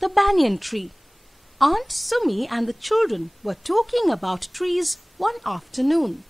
the banyan tree. Aunt Sumi and the children were talking about trees one afternoon.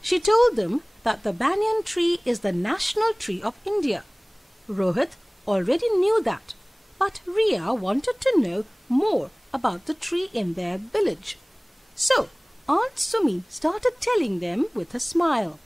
She told them that the banyan tree is the national tree of India. Rohit already knew that, but Ria wanted to know more about the tree in their village. So Aunt Sumi started telling them with a smile.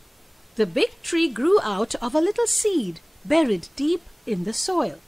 The big tree grew out of a little seed buried deep in the soil.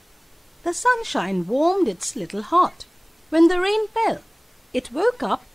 The sunshine warmed its little heart. When the rain fell, it woke up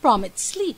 from its sleep.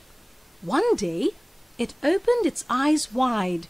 One day, it opened its eyes wide.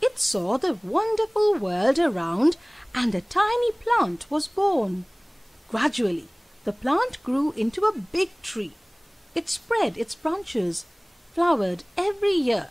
It saw the wonderful world around, and a tiny plant was born. Gradually, the plant grew into a big tree. It spread its branches, flowered every year,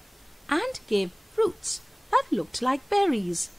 and gave fruits that looked like berries.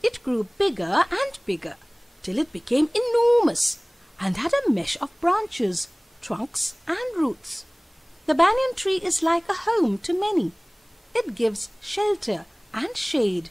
It grew bigger and bigger till it became enormous and had a mesh of branches, trunks, and roots. The banyan tree is like a home to many. It gives shelter and shade.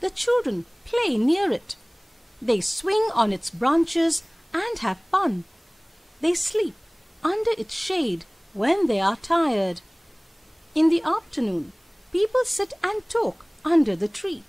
The children play near it. They swing on its branches and have fun. They sleep under its shade when they are tired. In the afternoon, people sit and talk under the tree.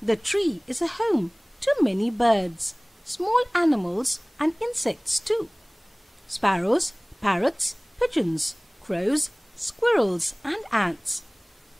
The tree is a home to many birds small animals and insects too. Sparrows, parrots, pigeons, crows, squirrels, and ants.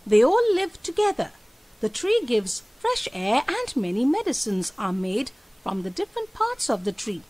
They all live together. The tree gives fresh air and many medicines are made from the different parts of the tree.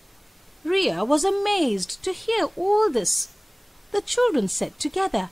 Ria was amazed to hear all this. The children said together,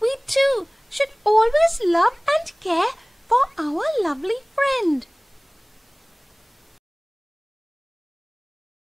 We too should always love and care for our lovely friend.